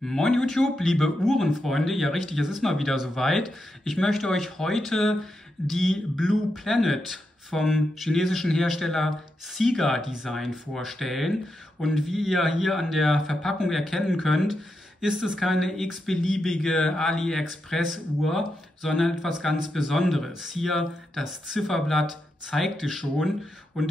Moin YouTube, liebe Uhrenfreunde. Ja richtig, es ist mal wieder soweit. Ich möchte euch heute die Blue Planet vom chinesischen Hersteller Siga Design vorstellen. Und wie ihr hier an der Verpackung erkennen könnt, ist es keine x-beliebige AliExpress-Uhr, sondern etwas ganz Besonderes. Hier das Zifferblatt zeigt es schon und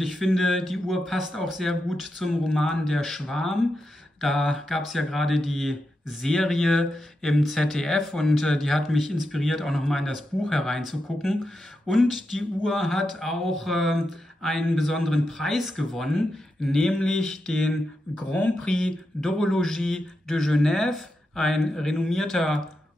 ich finde, die Uhr passt auch sehr gut zum Roman Der Schwarm. Da gab es ja gerade die Serie im ZDF und äh, die hat mich inspiriert, auch nochmal in das Buch hereinzugucken. Und die Uhr hat auch äh, einen besonderen Preis gewonnen, nämlich den Grand Prix d'Horologie de Genève, ein renommierter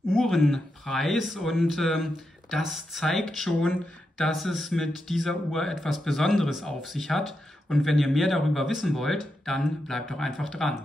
Uhrenpreis. Und äh, das zeigt schon, dass es mit dieser Uhr etwas Besonderes auf sich hat. Und wenn ihr mehr darüber wissen wollt, dann bleibt doch einfach dran.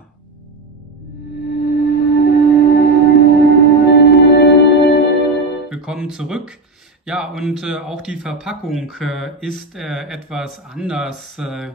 Willkommen zurück. Ja, und äh, auch die Verpackung äh, ist äh, etwas anders äh,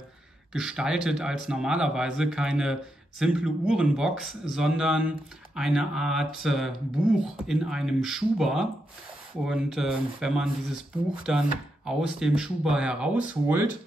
gestaltet als normalerweise. Keine simple Uhrenbox, sondern eine Art äh, Buch in einem Schuber. Und äh, wenn man dieses Buch dann aus dem Schuber herausholt,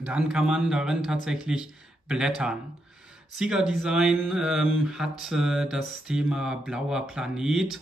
dann kann man darin tatsächlich blättern. Sieger Design ähm, hat das Thema blauer Planet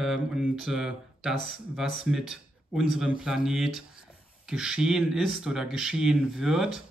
und äh, das, was mit unserem Planet geschehen ist oder geschehen wird.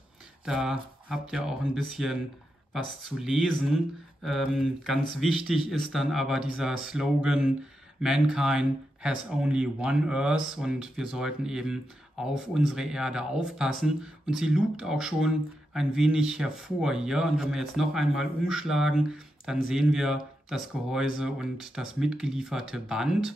Da habt ihr auch ein bisschen was zu lesen. Ähm, ganz wichtig ist dann aber dieser Slogan Mankind has only one Earth und wir sollten eben auf unsere Erde aufpassen. Und sie lugt auch schon ein wenig hervor hier. Und wenn wir jetzt noch einmal umschlagen, dann sehen wir das Gehäuse und das mitgelieferte Band.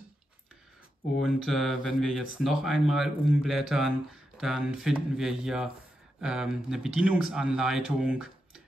Und äh, wenn wir jetzt noch einmal umblättern, dann finden wir hier ähm, eine Bedienungsanleitung.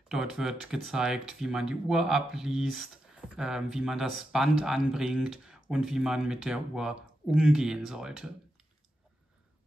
Dort wird gezeigt, wie man die Uhr abliest, äh, wie man das Band anbringt und wie man mit der Uhr umgehen sollte.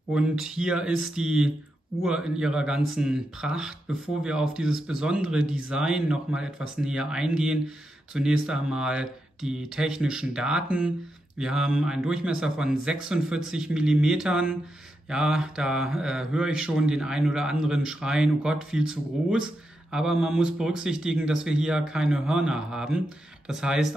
Und hier ist die Uhr in ihrer ganzen Pracht. Bevor wir auf dieses besondere Design noch mal etwas näher eingehen, Zunächst einmal die technischen Daten. Wir haben einen Durchmesser von 46 Millimetern. Ja, da äh, höre ich schon den einen oder anderen schreien, oh Gott, viel zu groß. Aber man muss berücksichtigen, dass wir hier keine Hörner haben. Das heißt,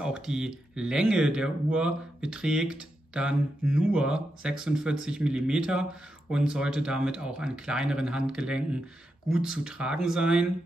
auch die Länge der Uhr beträgt dann nur 46 Millimeter und sollte damit auch an kleineren Handgelenken gut zu tragen sein.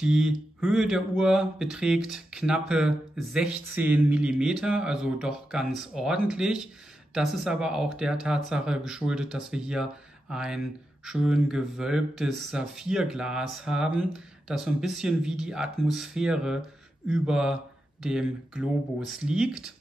Die Höhe der Uhr beträgt knappe 16 mm, also doch ganz ordentlich. Das ist aber auch der Tatsache geschuldet, dass wir hier ein schön gewölbtes Saphirglas haben, das so ein bisschen wie die Atmosphäre über dem Globus liegt.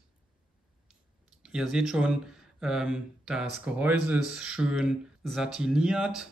Ihr seht schon, ähm, das Gehäuse ist schön satiniert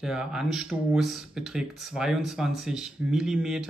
der Anstoß beträgt 22 mm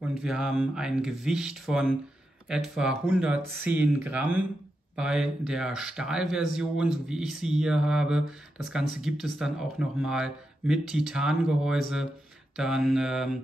und wir haben ein Gewicht von etwa 110 Gramm bei der Stahlversion, so wie ich sie hier habe. Das Ganze gibt es dann auch nochmal mit Titangehäuse. Dann ähm,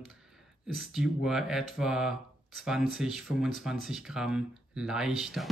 ist die Uhr etwa 20, 25 Gramm leichter.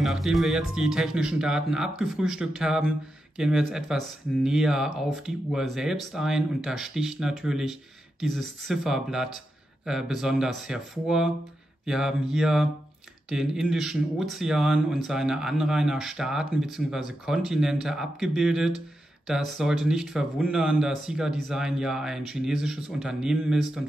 Nachdem wir jetzt die technischen Daten abgefrühstückt haben, gehen wir jetzt etwas näher auf die Uhr selbst ein und da sticht natürlich dieses Zifferblatt äh, besonders hervor. Wir haben hier den Indischen Ozean und seine Anrainerstaaten bzw. Kontinente abgebildet. Das sollte nicht verwundern, da Sieger Design ja ein chinesisches Unternehmen ist und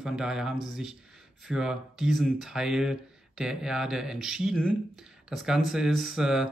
von daher haben sie sich für diesen Teil der Erde entschieden. Das Ganze ist äh,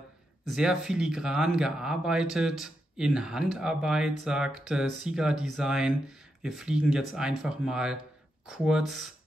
sehr filigran gearbeitet, in Handarbeit, sagt äh, Siga Design. Wir fliegen jetzt einfach mal kurz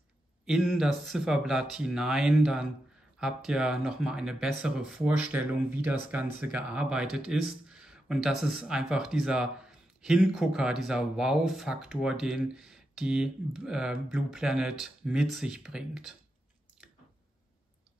in das Zifferblatt hinein, dann habt ihr nochmal eine bessere Vorstellung, wie das Ganze gearbeitet ist. Und das ist einfach dieser Hingucker, dieser Wow-Faktor, den die äh, Blue Planet mit sich bringt.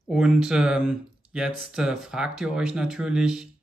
Und ähm, Jetzt äh, fragt ihr euch natürlich,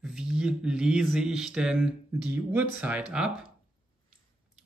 wie lese ich denn die Uhrzeit ab?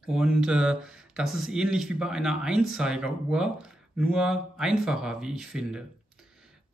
Und äh, Das ist ähnlich wie bei einer Einzeigeruhr, nur einfacher, wie ich finde.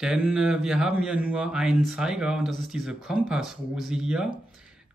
Denn äh, wir haben hier nur einen Zeiger und das ist diese Kompassrose hier,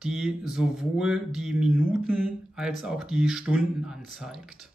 die sowohl die Minuten als auch die Stunden anzeigt.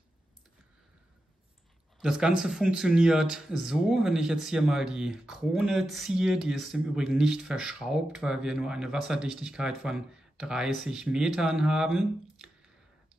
Das Ganze funktioniert so, wenn ich jetzt hier mal die Krone ziehe, die ist im Übrigen nicht verschraubt, weil wir nur eine Wasserdichtigkeit von 30 Metern haben,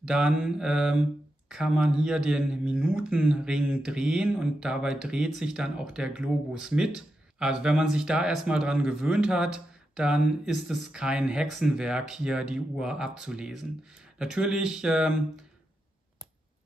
dann ähm, kann man hier den Minutenring drehen und dabei dreht sich dann auch der Globus mit. Also wenn man sich da erstmal dran gewöhnt hat, dann ist es kein Hexenwerk, hier die Uhr abzulesen. Natürlich ähm,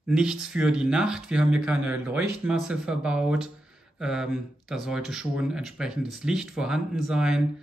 nichts für die Nacht. Wir haben hier keine Leuchtmasse verbaut. Ähm, da sollte schon entsprechendes Licht vorhanden sein.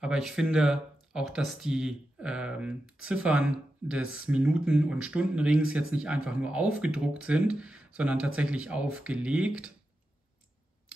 Aber ich finde auch, dass die ähm, Ziffern des Minuten- und Stundenrings jetzt nicht einfach nur aufgedruckt sind, sondern tatsächlich aufgelegt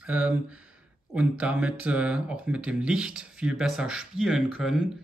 ähm, und damit äh, auch mit dem Licht viel besser spielen können,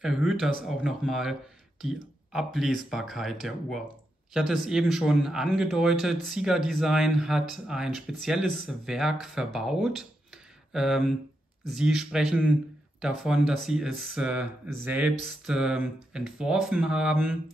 erhöht das auch nochmal die Ablesbarkeit der Uhr. Ich hatte es eben schon angedeutet, Ziga Design hat ein spezielles Werk verbaut. Ähm, sie sprechen davon, dass sie es äh, selbst äh, entworfen haben.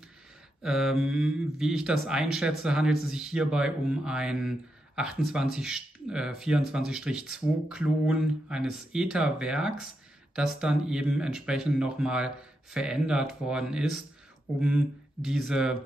Ähm, wie ich das einschätze, handelt es sich hierbei um ein 28 äh, 24-2 Klon eines ETA-Werks, das dann eben entsprechend nochmal verändert worden ist, um diese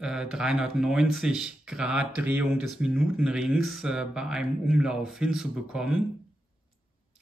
390 äh, Grad Drehung des Minutenrings äh, bei einem Umlauf hinzubekommen.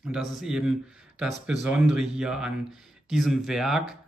Und das ist eben das Besondere hier an diesem Werk.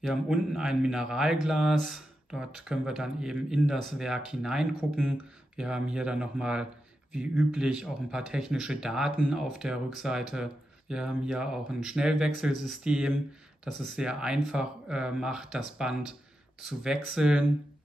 Wir haben unten ein Mineralglas, dort können wir dann eben in das Werk hineingucken. Wir haben hier dann nochmal wie üblich auch ein paar technische Daten auf der Rückseite. Wir haben hier auch ein Schnellwechselsystem, dass es sehr einfach äh, macht, das Band zu wechseln.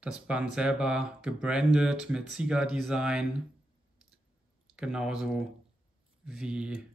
Das Band selber gebrandet mit Ziga Design, genauso wie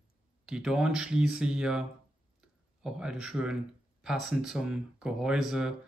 die Dornschließe hier, auch alle schön passend zum Gehäuse.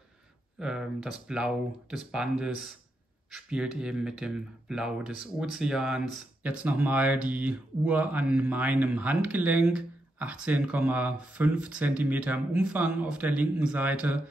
Ähm, das Blau des Bandes spielt eben mit dem Blau des Ozeans. Jetzt nochmal die Uhr an meinem Handgelenk. 18,5 cm im Umfang auf der linken Seite.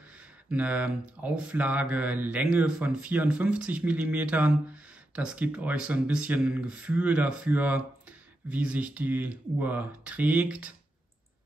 Eine Auflagelänge von 54 mm. Das gibt euch so ein bisschen ein Gefühl dafür, wie sich die Uhr trägt.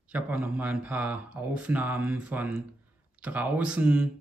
Ich habe auch noch mal ein paar Aufnahmen von draußen.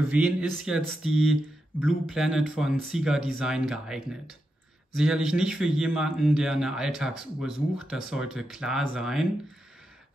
Für wen ist jetzt die Blue Planet von Ziga Design geeignet? Sicherlich nicht für jemanden, der eine Alltagsuhr sucht, das sollte klar sein,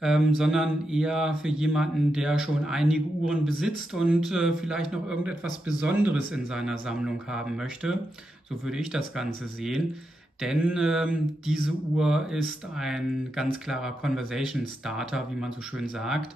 ähm, sondern eher für jemanden, der schon einige Uhren besitzt und äh, vielleicht noch irgendetwas Besonderes in seiner Sammlung haben möchte. So würde ich das Ganze sehen. Denn ähm, diese Uhr ist ein ganz klarer Conversation Starter, wie man so schön sagt.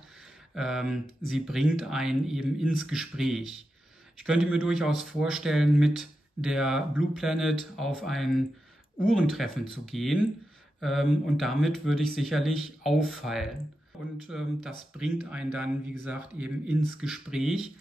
Ähm, sie bringt einen eben ins Gespräch. Ich könnte mir durchaus vorstellen, mit der Blue Planet auf ein Uhrentreffen zu gehen ähm, und damit würde ich sicherlich auffallen. Und ähm, das bringt einen dann, wie gesagt, eben ins Gespräch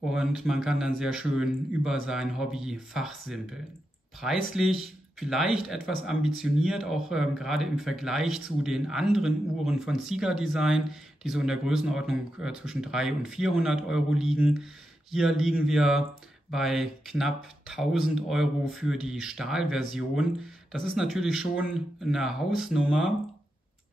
und man kann dann sehr schön über sein Hobby fachsimpeln. Preislich vielleicht etwas ambitioniert, auch ähm, gerade im Vergleich zu den anderen Uhren von Sieger Design, die so in der Größenordnung äh, zwischen 300 und 400 Euro liegen. Hier liegen wir bei knapp 1000 Euro für die Stahlversion. Das ist natürlich schon eine Hausnummer,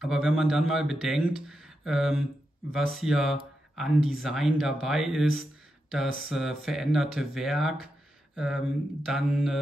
aber wenn man dann mal bedenkt, ähm, was hier an Design dabei ist, das äh, veränderte Werk, dann äh,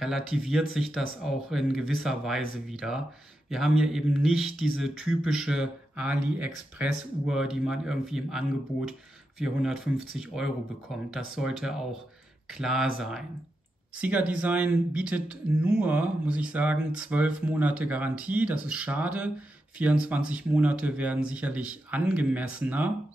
relativiert sich das auch in gewisser Weise wieder. Wir haben hier eben nicht diese typische AliExpress-Uhr, die man irgendwie im Angebot 450 Euro bekommt. Das sollte auch klar sein. Sieger Design bietet nur, muss ich sagen, 12 Monate Garantie. Das ist schade. 24 Monate werden sicherlich angemessener.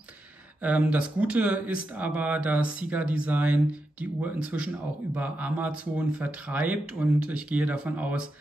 Ähm, das Gute ist aber, dass Sieger Design die Uhr inzwischen auch über Amazon vertreibt und ich gehe davon aus,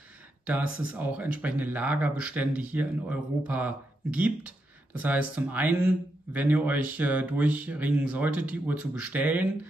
dass es auch entsprechende Lagerbestände hier in Europa gibt. Das heißt, zum einen, wenn ihr euch äh, durchringen solltet, die Uhr zu bestellen,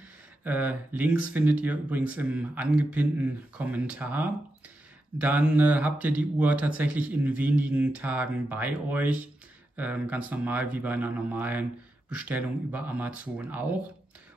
äh, Links findet ihr übrigens im angepinnten Kommentar, dann äh, habt ihr die Uhr tatsächlich in wenigen Tagen bei euch, ähm, ganz normal wie bei einer normalen Bestellung über Amazon auch.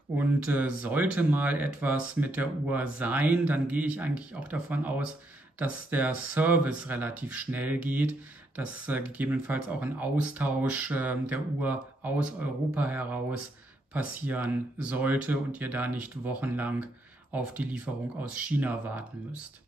Und äh, sollte mal etwas mit der Uhr sein, dann gehe ich eigentlich auch davon aus, dass der Service relativ schnell geht, dass äh, gegebenenfalls auch ein Austausch äh, der Uhr aus Europa heraus passieren sollte und ihr da nicht wochenlang auf die Lieferung aus China warten müsst.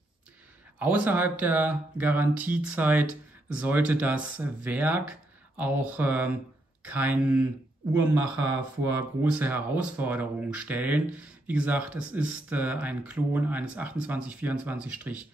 Außerhalb der Garantiezeit sollte das Werk auch äh, keinen Uhrmacher vor große Herausforderungen stellen. Wie gesagt, es ist äh, ein Klon eines 2824-2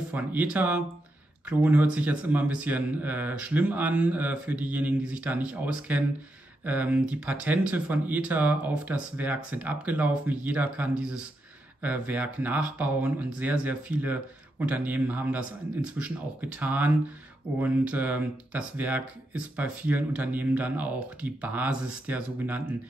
von ETA. Klon hört sich jetzt immer ein bisschen äh, schlimm an äh, für diejenigen, die sich da nicht auskennen. Ähm, die Patente von ETA auf das Werk sind abgelaufen. Jeder kann dieses äh, Werk nachbauen und sehr, sehr viele Unternehmen haben das inzwischen auch getan. Und ähm, das Werk ist bei vielen Unternehmen dann auch die Basis der sogenannten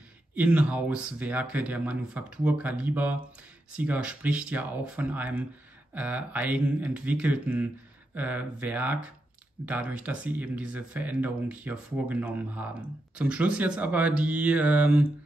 Inhouse-Werke der Manufakturkaliber. Sieger spricht ja auch von einem äh, eigenentwickelten äh, Werk, dadurch, dass sie eben diese Veränderung hier vorgenommen haben. Zum Schluss jetzt aber die ähm,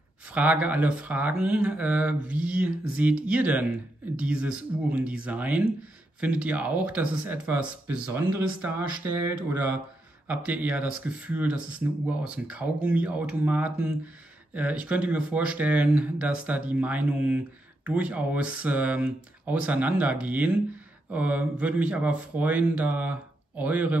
Frage aller Fragen. Äh, wie seht ihr denn dieses Uhrendesign? Findet ihr auch, dass es etwas Besonderes darstellt oder habt ihr eher das Gefühl, dass es eine Uhr aus dem Kaugummiautomaten? Äh, ich könnte mir vorstellen, dass da die Meinungen durchaus ähm, auseinandergehen. Äh, würde mich aber freuen, da eure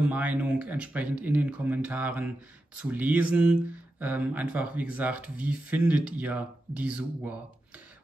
Meinung entsprechend in den Kommentaren zu lesen. Ähm, einfach, wie gesagt, wie findet ihr diese Uhr?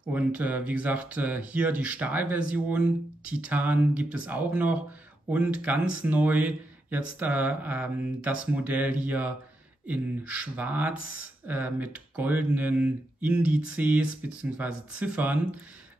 Und äh, wie gesagt, äh, hier die Stahlversion, Titan gibt es auch noch. Und ganz neu jetzt äh, ähm, das Modell hier in Schwarz äh, mit goldenen Indizes bzw. Ziffern.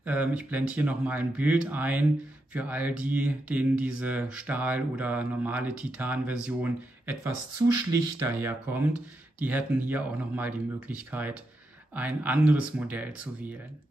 Ähm, ich blende hier nochmal ein Bild ein für all die, denen diese Stahl- oder normale Titan-Version etwas zu schlicht daherkommt. Die hätten hier auch nochmal die Möglichkeit, ein anderes Modell zu wählen.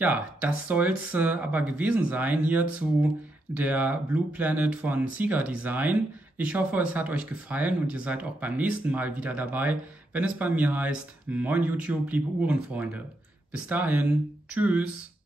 Ja, das soll es äh, aber gewesen sein hier zu der Blue Planet von Sieger Design. Ich hoffe, es hat euch gefallen und ihr seid auch beim nächsten Mal wieder dabei, wenn es bei mir heißt, Moin YouTube, liebe Uhrenfreunde. Bis dahin, tschüss.